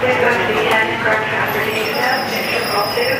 Please go to the end correct transportation desk, enter call two.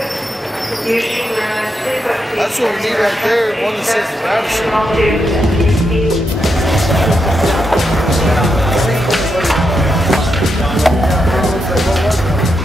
Eugene, please go to. That's what we need right there, one that says Radisson.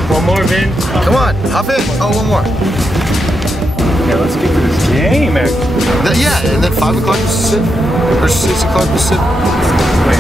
One more, Vin. Come on, hop in. Oh, one more. Yeah, let's get to this game, man. Then- yeah, and then 5 o'clock Pacific, or 6 o'clock Pacific. Wait,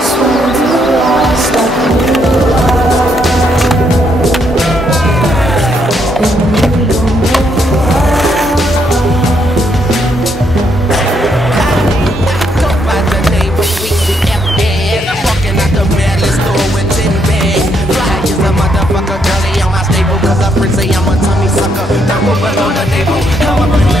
como valor a tempo, não há problema.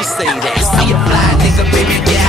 She say that. See a fly nigga, baby, yeah,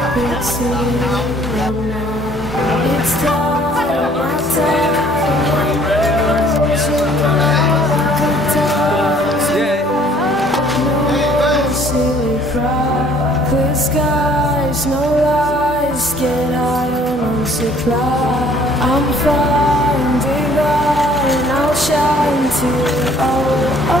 Clear skies, no lies, get higher on supply. I'm fine, divine, I'll shine till all, all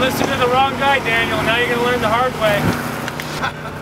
listened to the wrong guy, Daniel. Now you're gonna learn the hard way.